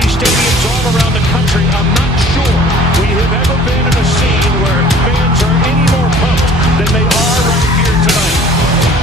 stadiums all around the country, I'm not sure we have ever been in a scene where fans are any more pumped than they are right here tonight.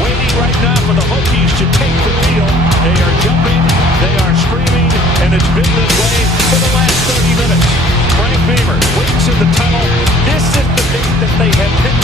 Waiting right now for the Hokies to take the field. They are jumping, they are screaming, and it's been this way for the last 30 minutes. Frank Beamer waits in the tunnel. This is the date that they have picked.